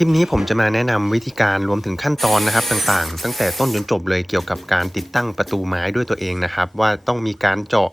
คลิปนี้ผมจะมาแนะนำวิธีการรวมถึงขั้นตอนนะครับต่างๆ ตั้งแต่ต้นจนจบเลยเกี่ยวกับการติดตั้งประตูไม้ด้วยตัวเองนะครับ ว่าต้องมีการเจาะ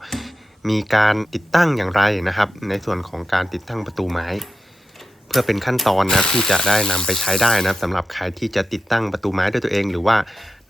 มีการติดตั้งอย่างไรนะครับ ในส่วนของการติดตั้งประตูไม้ เพื่อเป็นขั้นตอนนะที่จะได้นำไปใช้ได้นะครับสำหรับใครที่จะติดตั้งประตูไม้ด้วยตัวเอง หรือว่า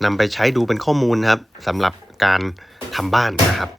นำไปใช้ดูเป็นข้อมูลนะครับสำหรับการทำบ้านนะครับ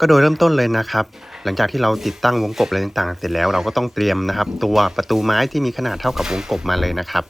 ก็โดยเริ่มต้นเลยนะครับ หลังจากที่เราติดตั้งวงกบอะไรต่างๆ เสร็จแล้วเราก็ต้องเตรียมนะครับ ตัวประตูไม้ที่มีขนาดเท่ากับวงกบมาเลยนะครับ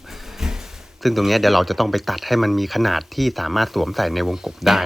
ซึ่งตรงนี้เดี๋ยวเราจะต้องไปตัดให้มันมีขนาดที่สามารถสวมใส่ในวงกบได้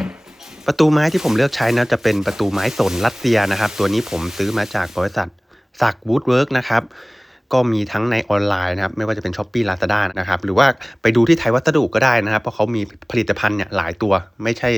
ประตูไม้ที่ผมเลือกใช้นะจะเป็นประตูไม้สนรัสเซียนะครับ ตัวนี้ผมซื้อมาจากบริษัทสักวูดเวิร์กนะครับ ก็มีทั้งในออนไลน์นะครับไม่ว่าจะเป็น s h อ p e e Lazada นะครับหรือว่าไปดูที่ไทยวัสดุก็ได้นะครับ เพราะเขามีผลิตภัณฑ์เนี่ยหลายตัว ไม่ใช่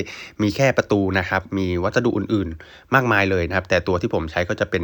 มีแค่ประตูนะครับ มีวัสดุอื่นๆ มากมายเลยนะครับ แต่ตัวที่ผมใช้ก็จะเป็น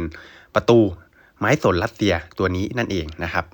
ประตูไม้สนรัสเซียตัวนี้นั่นเองนะครับ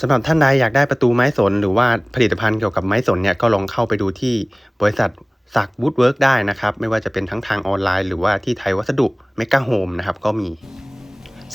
สำหรับท่านใดอยากได้ประตูไม้สน หรือว่าผลิตภัณฑ์เกี่ยวกับไม้สนเนี่ยก็ลองเข้าไปดูที่บริษัทสักวูดเวิร์กได้นะครับ ไม่ว่าจะเป็นทั้งทางออนไลน์หรือว่าที่ไทยวัสดุเมกะโฮมนะครับก็มี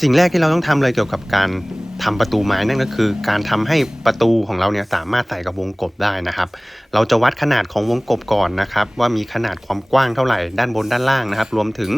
สิ่งแรกที่เราต้องทำเลยเกี่ยวกับการทำประตูไม้นั่นก็คือ การทำให้ประตูของเราเนี่ยสามารถใส่กับวงกบได้นะครับ เราจะวัดขนาดของวงกบก่อนนะครับ ว่ามีขนาดความกว้างเท่าไหร่ด้านบนด้านล่างนะครับ รวมถึง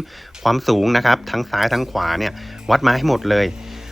ความสูงนะครับ ทั้งซ้ายทั้งขวาเนี่ยวัดมาให้หมดเลย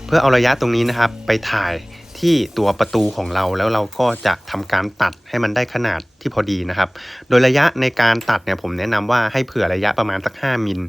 เพื่อเอาระยะตรงนี้นะครับ ไปถ่ายที่ตัวประตูของเราแล้วเราก็จะทำการตัดให้มันได้ขนาดที่พอดีนะครับ โดยระยะในการตัดเนี่ยผมแนะนำว่าให้เผื่อระยะประมาณสัก 5มิล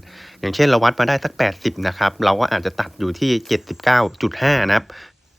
อย่างเช่นเราวัดมาได้สัก 80 นะครับ เราก็อาจจะตัดอยู่ที่ 79.5 นะครับ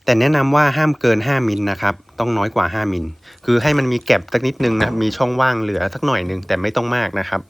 แต่แนะนำว่าห้ามเกิน 5มิลนะครับ ต้องน้อยกว่า 5มิลคือให้มันมีแก็บสักนิดนึงนะมีช่องว่างเหลือสักหน่อยนึงแต่ไม่ต้องมากนะครับ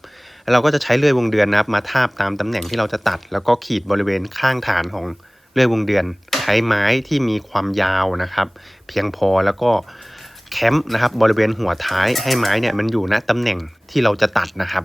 เราก็จะใช้เลื่อยวงเดือนนะครับ มาทาบตามตำแหน่งที่เราจะตัด แล้วก็ขีดบริเวณข้างฐานของเลื่อยวงเดือน ใช้ไม้ที่มีความยาวนะครับ เพียงพอแล้วก็แคมป์นะครับบริเวณหัวท้ายให้ไม้เนี่ยมันอยู่ณตำแหน่งที่เราจะตัดนะครับ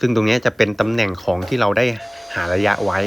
ซึ่งตรงนี้จะเป็นตำแหน่งของที่เราได้หาระยะไว้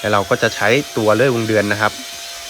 แล้วเราก็จะใช้ตัวเลื่อยวงเดือนนะครับ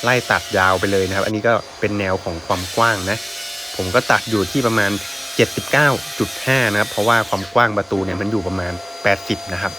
ไล่ตัดยาวไปเลยนะครับ อันนี้ก็เป็นแนวของความกว้างนะ ผมก็ตัดอยู่ที่ประมาณ 79.5 นะครับ เพราะว่าความกว้างประตูเนี่ยมันอยู่ประมาณ 80 นะครับ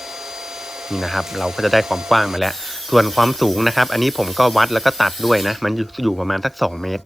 นี่นะครับ เราก็จะได้ความกว้างมาแล้ว ส่วนความสูงนะครับ อันนี้ผมก็วัดแล้วก็ตัดด้วยนะ มันอยู่ประมาณสัก 2 เมตร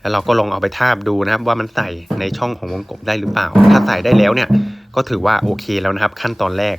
แล้วเราก็ลองเอาไปทาบดูนะครับว่ามันใส่ในช่องของวงกบได้หรือเปล่า ถ้าใส่ได้แล้วเนี่ย ก็ถือว่าโอเคแล้วนะครับ ขั้นตอนแรก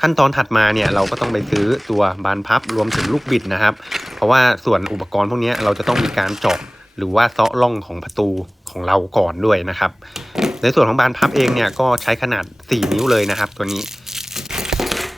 ขั้นตอนถัดมาเนี่ยเราก็ต้องไปซื้อตัวบานพับรวมถึงลูกบิดนะครับ เพราะว่าส่วนอุปกรณ์พวกนี้เราจะต้องมีการเจาะหรือว่าเซาะร่องของประตูของเราก่อนด้วยนะครับ ในส่วนของบานพับเองเนี่ยก็ใช้ขนาด 4 นิ้วเลยนะครับ ตัวนี้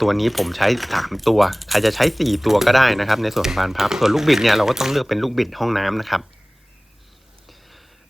ตัวนี้ผมใช้ 3 ตัวใครจะใช้ 4 ตัวก็ได้นะครับ ในส่วนของบานพับ ส่วนลูกบิดเนี่ยเราก็ต้องเลือกเป็นลูกบิดห้องน้ำนะครับ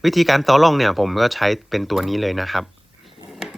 วิธีการเซาะร่องเนี่ยผมก็ใช้เป็นตัวนี้เลยนะครับ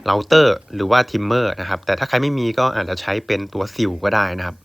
เราเตอร์หรือว่าทิมเมอร์นะครับ แต่ถ้าใครไม่มีก็อาจจะใช้เป็นตัวสิวก็ได้นะครับ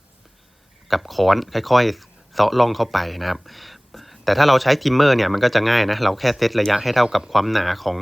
กับค้อนค่อยๆเซาะร่องเข้าไปนะครับ แต่ถ้าเราใช้ทิมเมอร์เนี่ยมันก็จะง่ายนะ เราแค่เซตระยะให้เท่ากับความหนาของ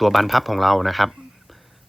ตัวบานพับของเรานะครับ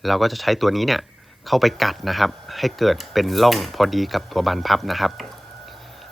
เราก็จะใช้ตัวนี้เนี่ยเข้าไปกัดนะครับ ให้เกิดเป็นร่องพอดีกับตัวบานพับนะครับ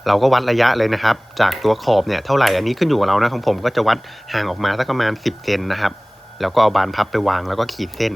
เราก็วัดระยะเลยนะครับ จากตัวขอบเนี่ยเท่าไหร่อันนี้ขึ้นอยู่กับเรานะของผมก็จะวัดห่างออกมาสักประมาณ 10เซนนะครับ แล้วก็เอาบานพับไปวางแล้วก็ขีดเส้น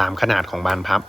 ตามขนาดของบานพับ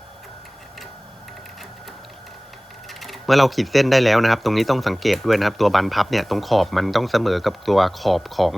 เมื่อเราขีดเส้นได้แล้วนะครับ ตรงนี้ต้องสังเกตด้วยนะครับ ตัวบานพับเนี่ยตรงขอบมันต้องเสมอกับตัวขอบของ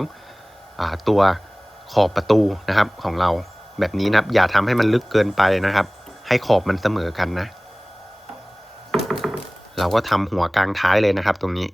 อตัวขอบประตูนะครับของเราแบบนี้นะครับ อย่าทำให้มันลึกเกินไปนะครับ ให้ขอบมันเสมอกันนะ เราก็ทำหัวกลางท้ายเลยนะครับ ตรงนี้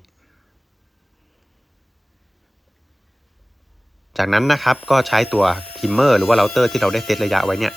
จากนั้นนะครับก็ใช้ตัวทิมเมอร์หรือว่าเราเตอร์ที่เราได้เซตระยะไว้เนี่ย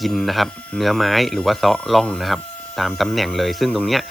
กินนะครับ เนื้อไม้หรือว่าเซาะร่องนะครับ ตามตำแหน่งเลย ซึ่งตรงเนี้ย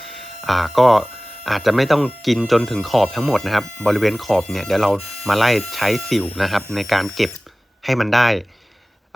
ก็อาจจะไม่ต้องกินจนถึงขอบทั้งหมดนะครับ บริเวณขอบเนี่ยเดี๋ยวเรามาไล่ใช้สิวนะครับ ในการเก็บให้มันได้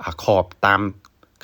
อขอบตาม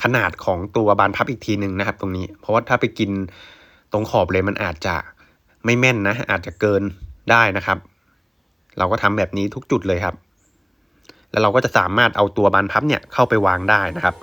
ขนาดของตัวบานพับอีกทีหนึ่งนะครับ ตรงนี้ เพราะว่าถ้าไปกินตรงขอบเลยมันอาจจะไม่แม่นนะ อาจจะเกินได้นะครับ เราก็ทำแบบนี้ทุกจุดเลยครับ แล้วเราก็จะสามารถเอาตัวบานพับเนี่ยเข้าไปวางได้นะครับ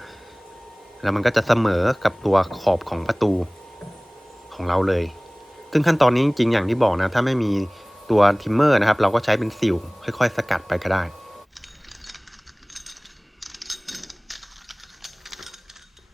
แล้วมันก็จะเสมอกับตัวขอบของประตูของเราเลย ซึ่งขั้นตอนนี้จริงๆอย่างที่บอกนะ ถ้าไม่มีตัวทิมเมอร์นะครับ เราก็ใช้เป็นสิวค่อย ๆ สกัดไปก็ได้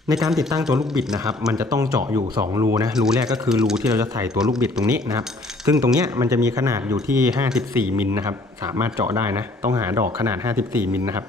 ในการติดตั้งตัวลูกบิดนะครับ มันจะต้องเจาะอยู่ 2 รูนะ รูแรกก็คือรูที่เราจะใส่ตัวลูกบิดตรงนี้นะครับ ซึ่งตรงเนี้ยมันจะมีขนาดอยู่ที่ 54มิลนะครับ สามารถเจาะได้นะ ต้องหาดอกขนาด 54มิลนะครับ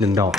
หนึ่งดอก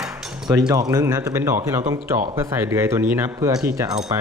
ส่วนอีกดอกนึงนะจะเป็นดอกที่เราต้องเจาะเพื่อใส่เดือยตัวนี้นะเพื่อที่จะเอาไป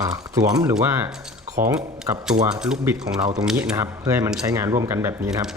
อ่าสวมหรือว่าคล้องกับตัวลูกบิดของเราตรงนี้นะครับ เพื่อให้มันใช้งานร่วมกันแบบนี้นะครับ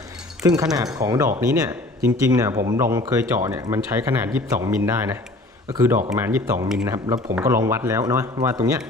ซึ่งขนาดของดอกนี้เนี่ยจริงๆเนี่ยผมลองเคยเจาะเนี่ยมันใช้ขนาด 22 มิลได้นะก็คือดอกประมาณ 22 มิลนะครับแล้วผมก็ลองวัดแล้วนะว่าตรงเนี้ย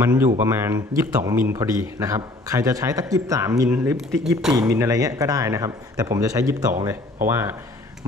มันอยู่ประมาณ 22 มิลพอดีนะครับ ใครจะใช้ตัก 23 มิลหรือ 24 มิลอะไรเงี้ยก็ได้นะครับ แต่ผมจะใช้ 22 เลย เพราะว่า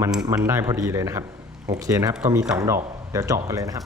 มันมันได้พอดีเลยนะครับ โอเคนะครับ ก็มี 2 ดอก เดี๋ยวเจาะกันเลยนะครับ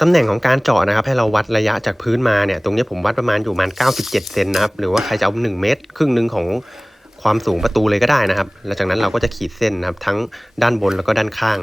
ตำแหน่งของการเจาะนะครับ ให้เราวัดระยะจากพื้นมาเนี่ย ตรงนี้ผมวัดประมาณอยู่ประมาณ 97 เซนนะครับ หรือว่าใครจะเอา 1 เมตร ครึ่งหนึ่งของความสูงประตูเลยก็ได้นะครับหลังจากนั้นเราก็จะขีดเส้นนะครับ ทั้งด้านบนแล้วก็ด้านข้าง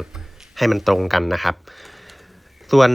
ให้มันตรงกันนะครับ ส่วน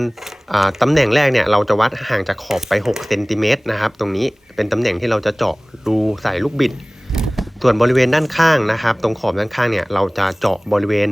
ตำแหน่งแรกเนี่ยเราจะวัดห่างจากขอบไป6เซนติเมตรนะครับ ตรงนี้เป็นตำแหน่งที่เราจะเจาะรูใส่ลูกบิด ส่วนบริเวณด้านข้างนะครับ ตรงขอบด้านข้างเนี่ยเราจะเจาะบริเวณ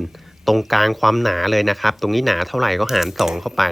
ตรงกลางความหนาเลยนะครับ ตรงนี้หนาเท่าไหร่ก็หาร 2 เข้าไป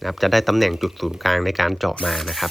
นะครับจะได้ตำแหน่งจุดศูนย์กลางในการเจาะมานะครับ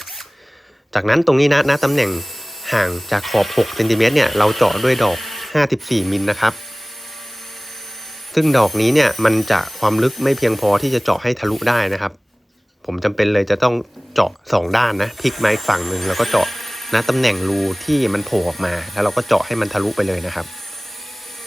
จากนั้นตรงนี้นะณตำแหน่งห่างจากขอบ6เซนติเมตรเนี่ยเราเจาะด้วยดอก 54มิลนะครับ ซึ่งดอกนี้เนี่ยมันจะความลึกไม่เพียงพอที่จะเจาะให้ทะลุได้นะครับ ผมจำเป็นเลยจะต้องเจาะ 2 ด้านนะพลิกไมาอีกฝั่งหนึ่งแล้วก็เจาะณตำแหน่งรูที่มันโผล่ออกมา แล้วเราก็เจาะให้มันทะลุไปเลยนะครับ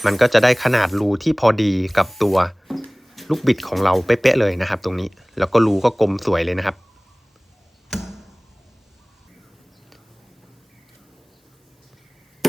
มันก็จะได้ขนาดรูที่พอดีกับตัวลูกบิดของเราเป๊ะๆเลยนะครับ ตรงนี้แล้วก็รูก็กลมสวยเลยนะครับ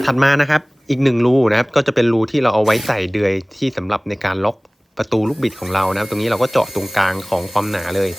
ถัดมานะครับอีกหนึ่งรูนะครับ ก็จะเป็นรูที่เราเอาไว้ใส่เดือยที่สำหรับในการล็อกประตูลูกบิดของเรานะครับ ตรงนี้เราก็เจาะตรงกลางของความหนาเลย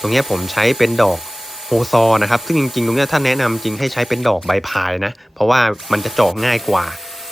ตรงนี้ผมใช้เป็นดอกโฮซอนะครับ ซึ่งจริงๆตรงนี้ถ้าแนะนำจริงให้ใช้เป็นดอกใบพายนะ เพราะว่ามันจะเจาะง่ายกว่า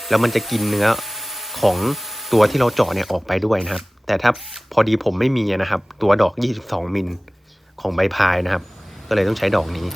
แล้วมันจะกินเนื้อ ของตัวที่เราเจาะเนี่ยออกไปด้วยนะครับ แต่ถ้าพอดีผมไม่มีนะครับ ตัวดอก 22 มิลของใบพายนะครับ ก็เลยต้องใช้ดอกนี้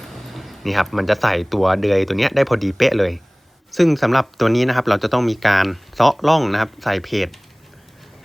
นี่ครับมันจะใส่ตัวเดือยตัวนี้ได้พอดีเป๊ะเลย ซึ่งสำหรับตัวนี้นะครับ เราจะต้องมีการเซาะร่องนะครับ ใส่เพจ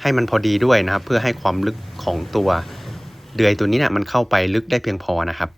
ให้มันพอดีด้วยนะครับ เพื่อให้ความลึกของตัวเดือยตัวนี้เนี่ยมันเข้าไปลึกได้เพียงพอนะครับ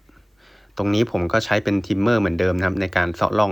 ตรงนี้ผมก็ใช้เป็นทิมเมอร์เหมือนเดิมนะครับในการเซาะร่อง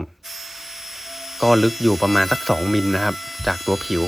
ก็ลึกอยู่ประมาณสัก 2 มิลนะครับ จากตัวผิว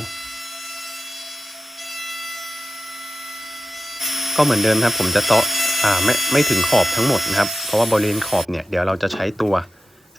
ก็เหมือนเดิมครับ ผมจะเซาะอ่าไม่ไม่ถึงขอบทั้งหมดนะครับ เพราะว่าบริเวณขอบเนี่ยเดี๋ยวเราจะใช้ตัว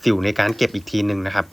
สิวในการเก็บอีกทีหนึ่งนะครับ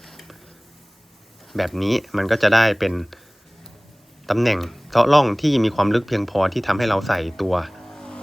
แบบนี้มันก็จะได้เป็นตำแหน่งเซาะร่องที่มีความลึกเพียงพอที่ทำให้เราใส่ตัว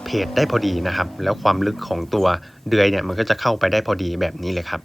เพจได้พอดีนะครับ แล้วความลึกของตัวเดือยเนี่ยมันก็จะเข้าไปได้พอดีแบบนี้เลยครับ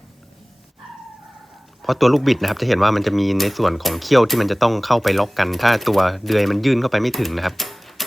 เพราะตัวลูกบิดนะครับจะเห็นว่ามันจะมีในส่วนของเขี้ยวที่มันจะต้องเข้าไปล็อกกัน ถ้าตัวเดือยมันยื่นเข้าไปไม่ถึงนะครับ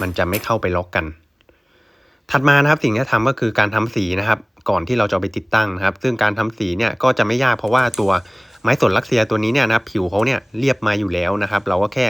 มันจะไม่เข้าไปล็อกกัน ถัดมานะครับสิ่งที่ทำก็คือการทำสีนะครับ ก่อนที่เราจะาไปติดตั้งนะครับ ซึ่งการทำสีเนี่ยก็จะไม่ยากเพราะว่าตัวไม้สนลักเซียตัวนี้เนี่ยนะครับผิวเขาเนี่ยเรียบมาอยู่แล้วนะครับ เราก็แค่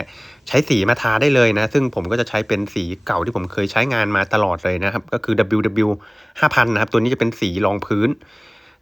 ใช้สีมาทาได้เลยนะ ซึ่งผมก็จะใช้เป็นสีเก่าที่ผมเคยใช้งานมาตลอดเลยนะครับ ก็คือ WW 5000 นะครับ ตัวนี้จะเป็นสีรองพื้น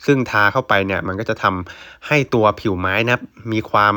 ซึ่งทาเข้าไปเนี่ยมันก็จะทำให้ตัวผิวไม้นะครับมีความ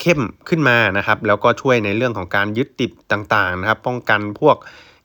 เข้มขึ้นมานะครับ แล้วก็ช่วยในเรื่องของการยึดติดต่างๆนะครับ ป้องกันพวก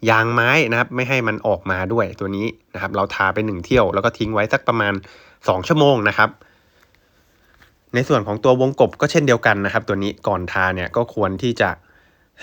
ยางไม้นะครับ ไม่ให้มันออกมาด้วยตัวนี้นะครับ เราทาไปหนึ่งเที่ยว แล้วก็ทิ้งไว้สักประมาณ 2 ชั่วโมงนะครับ ในส่วนของตัววงกบก็เช่นเดียวกันนะครับ ตัวนี้ก่อนทาเนี่ยก็ควรที่จะ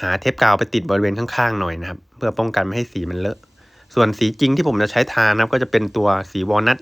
หาเทปกาวไปติดบริเวณข้างๆหน่อยนะครับ เพื่อป้องกันไม่ให้สีมันเลอะส่วนสีจริงที่ผมจะใช้ทานะครับก็จะเป็นตัวสีวอลนัท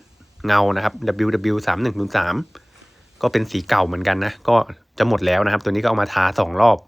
เงานะครับ WW 3 1 0 3ก็เป็นสีเก่าเหมือนกันนะ ก็จะหมดแล้วนะครับ ตัวนี้ก็เอามาทาสองรอบ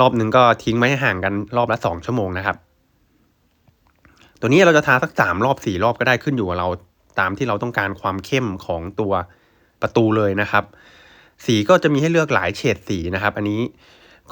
รอบหนึ่งก็ทิ้งไว้ให้ห่างกันรอบละสองชั่วโมงนะครับ ตัวนี้เราจะทาสักสามรอบสี่รอบก็ได้ขึ้นอยู่กับเราตามที่เราต้องการความเข้มของตัวประตูเลยนะครับ สีก็จะมีให้เลือกหลายเฉดสีนะครับ อันนี้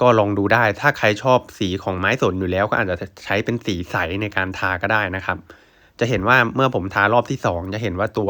ก็ลองดูได้ ถ้าใครชอบสีของไม้สนอยู่แล้วก็อาจจะใช้เป็นสีใสในการทาก็ได้นะครับ จะเห็นว่าเมื่อผมทารอบที่สองจะเห็นว่าตัว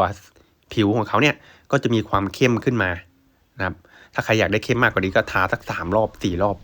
ผิวของเขาเนี่ยก็จะมีความเข้มขึ้นมานะครับ ถ้าใครอยากได้เข้มมากกว่านี้ก็ทาสักสามรอบสี่รอบ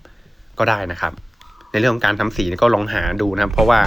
ก็ได้นะครับ ในเรื่องของการทำสีก็ลองหาดูนะครับ เพราะว่า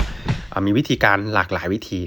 มีวิธีการหลากหลายวิธี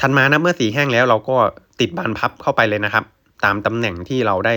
ถัดมานะเมื่อสีแห้งแล้วเราก็ติดบานพับเข้าไปเลยนะครับ ตามตำแหน่งที่เราได้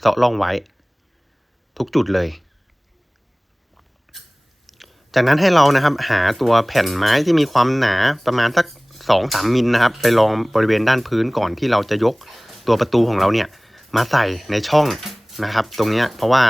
เซาะร่องไว้ ทุกจุดเลย จากนั้นให้เรานะครับ หาตัวแผ่นไม้ที่มีความหนาประมาณสัก สองสามมิลนะครับ ไปรองบริเวณด้านพื้นก่อนที่เราจะยกตัวประตูของเราเนี่ยมาใส่ในช่องนะครับ ตรงนี้เพราะว่า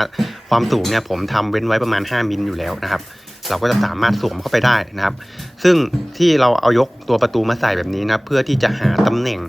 ความสูงเนี่ยผมทำเว้นไว้ประมาณ 5มิลอยู่แล้วนะครับ เราก็จะสามารถสวมเข้าไปได้นะครับ ซึ่งที่เราเอายกตัวประตูมาใส่แบบนี้นะเพื่อที่จะหาตำแหน่ง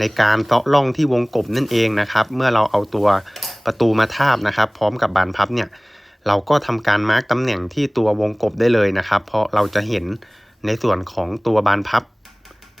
ในการเซาะร่องที่วงกบนั่นเองนะครับ เมื่อเราเอาตัวประตูมาทาบนะครับ พร้อมกับบานพับเนี่ยเราก็ทำการมาร์กตำแหน่งที่ตัววงกบได้เลยนะครับ เพราะเราจะเห็นในส่วนของตัวบานพับ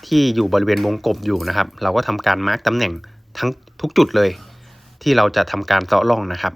ที่อยู่บริเวณวงกบอยู่นะครับ เราก็ทำการมาร์กตำแหน่งทั้งทุกจุดเลย ที่เราจะทำการเซาะร่องนะครับ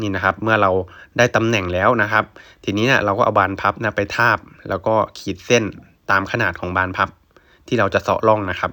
นี่นะครับ เมื่อเราได้ตำแหน่งแล้วนะครับ ทีนี้เนี่ยเราก็เอาบานพับนะไปทาบ แล้วก็ขีดเส้นตามขนาดของบานพับ ที่เราจะเซาะร่องนะครับ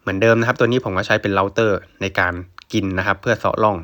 เหมือนเดิมนะครับ ตัวนี้ผมก็ใช้เป็นเราเตอร์ในการกินนะครับ เพื่อเซาะร่อง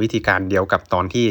วิธีการเดียวกับตอนที่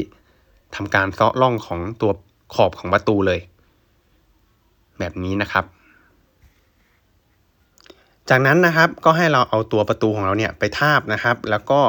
ทำการเซาะร่องของตัวขอบของประตูเลย แบบนี้นะครับ จากนั้นนะครับก็ให้เราเอาตัวประตูของเราเนี่ยไปทาบนะครับ แล้วก็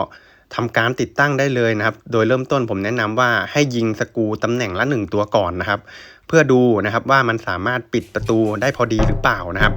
ทำการติดตั้งได้เลยนะครับ โดยเริ่มต้นผมแนะนำว่าให้ยิงสกูตำแหน่งละหนึ่งตัวก่อนนะครับ เพื่อดูนะครับว่ามันสามารถปิดประตูได้พอดีหรือเปล่านะครับ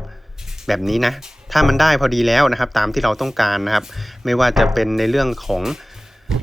แบบนี้นะ ถ้ามันได้พอดีแล้วนะครับ ตามที่เราต้องการนะครับ ไม่ว่าจะเป็นในเรื่องของ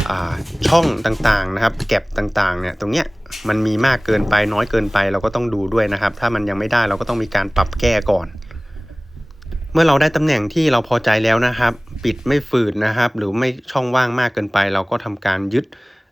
อช่องต่างๆนะครับ แก็บต่างๆเนี่ยตรงเนี้ย มันมีมากเกินไปน้อยเกินไปเราก็ต้องดูด้วยนะครับ ถ้ามันยังไม่ได้เราก็ต้องมีการปรับแก้ก่อน เมื่อเราได้ตำแหน่งที่เราพอใจแล้วนะครับ ปิดไม่ฝืดนะครับ หรือไม่ช่องว่างมากเกินไป เราก็ทำการยึด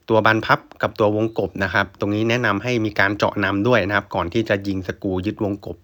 ตัวบานพับกับตัววงกบนะครับ ตรงนี้แนะนำให้มีการเจาะนำด้วยนะครับ ก่อนที่จะยิงสกูยึดวงกบ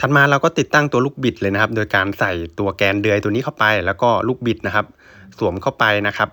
ถัดมาเราก็ติดตั้งตัวลูกบิดเลยนะครับ โดยการใส่ตัวแกนเดือยตัวนี้เข้าไป แล้วก็ลูกบิดนะครับ สวมเข้าไปนะครับ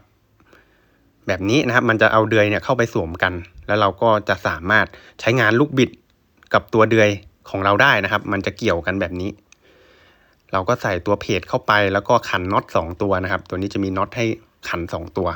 แบบนี้นะครับมันจะเอาเดือยเนี่ยเข้าไปสวมกัน แล้วเราก็จะสามารถใช้งานลูกบิดกับตัวเดือยของเราได้นะครับ มันจะเกี่ยวกันแบบนี้ เราก็ใส่ตัวเพจเข้าไปแล้วก็ขันน็อตสองตัวนะครับ ตัวนี้จะมีน็อตให้ขันสองตัว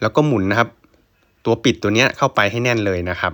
แล้วก็หมุนนะครับ ตัวปิดตัวเนี้ยเข้าไปให้แน่นเลยนะครับ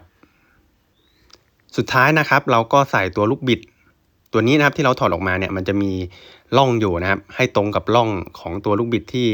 สุดท้ายนะครับ เราก็ใส่ตัวลูกบิด ตัวนี้นะครับที่เราถอดออกมาเนี่ยมันจะมีร่องอยู่นะครับ ให้ตรงกับร่องของตัวลูกบิดที่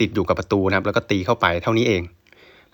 ติดอยู่กับประตูนะครับ แล้วก็ตีเข้าไปเท่านี้เอง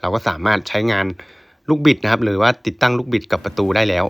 เราก็สามารถใช้งานลูกบิดนะครับ หรือว่าติดตั้งลูกบิดกับประตูได้แล้ว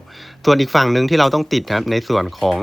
ส่วนอีกฝั่งหนึ่งที่เราต้องติดนะครับ ในส่วนของ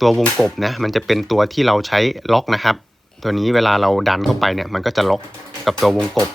ตัววงกบนะ มันจะเป็นตัวที่เราใช้ล็อกนะครับ ตัวนี้เวลาเราดันเข้าไปเนี่ย มันก็จะล็อกกับตัววงกบ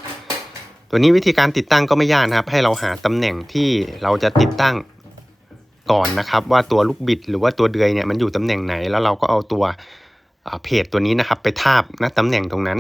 ตัวนี้วิธีการติดตั้งก็ไม่ยากนะครับ ให้เราหาตำแหน่งที่เราจะติดตั้งก่อนนะครับ ว่าตัวลูกบิดหรือว่าตัวเดือยเนี่ยมันอยู่ตำแหน่งไหน แล้วเราก็เอาตัวเพจตัวนี้นะครับ ไปทาบนะตำแหน่งตรงนั้น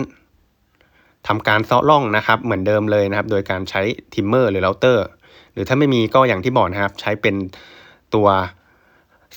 ทำการเซาะร่องนะครับ เหมือนเดิมเลยนะครับ โดยการใช้ทิมเมอร์หรือเราเตอร์ หรือถ้าไม่มีก็อย่างที่บอกนะครับ ใช้เป็นตัว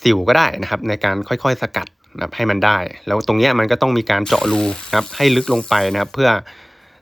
สิวก็ได้นะครับ ในการค่อยๆสกัดนะครับให้มันได้ แล้วตรงเนี้ยมันก็ต้องมีการเจาะรูนะครับ ให้ลึกลงไปนะครับ เพื่อ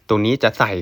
ตรงนี้จะใส่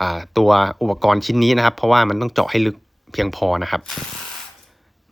อ่าตัวอุปกรณ์ชิ้นนี้นะครับ เพราะว่ามันต้องเจาะให้ลึกเพียงพอนะครับ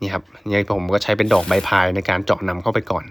นี่ครับยังผมก็ใช้เป็นดอกใบพายในการเจาะนำเข้าไปก่อน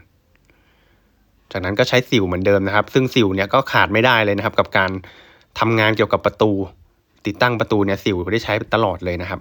จากนั้นก็ใช้สิวเหมือนเดิมนะครับ ซึ่งสิวเนี่ยก็ขาดไม่ได้เลยนะครับ กับการทำงานเกี่ยวกับประตู ติดตั้งประตูเนี่ยสิวได้ใช้ตลอดเลยนะครับ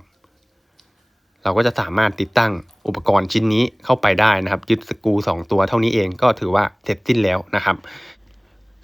เราก็จะสามารถติดตั้งอุปกรณ์ชิ้นนี้เข้าไปได้นะครับ ยึดสกูสองตัวเท่านี้เองก็ถือว่าเสร็จสิ้นแล้วนะครับ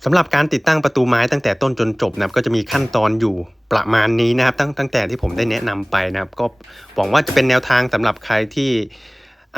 สำหรับการติดตั้งประตูไม้ตั้งแต่ต้นจนจบนะครับก็จะมีขั้นตอนอยู่ประมาณนี้นะครับ ตั้งตั้งแต่ที่ผมได้แนะนำไปนะครับ ก็หวังว่าจะเป็นแนวทางสำหรับใครที่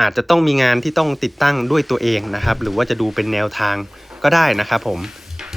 อาจจะต้องมีงานที่ต้องติดตั้งด้วยตัวเองนะครับ หรือว่าจะดูเป็นแนวทางก็ได้นะครับผม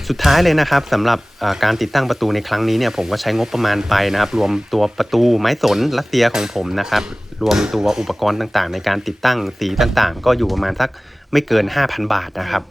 สุดท้ายเลยนะครับสำหรับการติดตั้งประตูในครั้งนี้เนี่ยผมก็ใช้งบประมาณไปนะครับ รวมตัวประตูไม้สนรัสเซียของผมนะครับ รวมตัวอุปกรณ์ต่างๆ ในการติดตั้งสีต่างๆ ก็อยู่ประมาณสัก ไม่เกิน 5,000 บาทนะครับ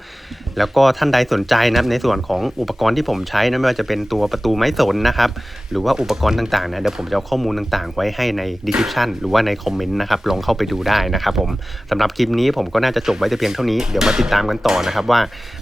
แล้วก็ท่านใดสนใจนะครับในส่วนของอุปกรณ์ที่ผมใช้นะไม่ว่าจะเป็นตัวประตูไม้สนนะครับ หรือว่าอุปกรณ์ต่างๆนี่ยเดี๋ยวผมจะเอาข้อมูลต่างๆ ไว้ให้ใน description หรือว่าในคอมเมนต์นะครับลองเข้าไปดูได้นะครับผมสำหรับคลิปนี้ผมก็น่าจะจบไว้แต่เพียงเท่านี้เดี๋ยวมาติดตามกันต่อนะครับ ว่า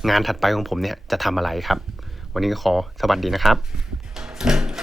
งานถัดไปของผมเนี่ยจะทำอะไรครับ วันนี้ขอสวัสดีนะครับ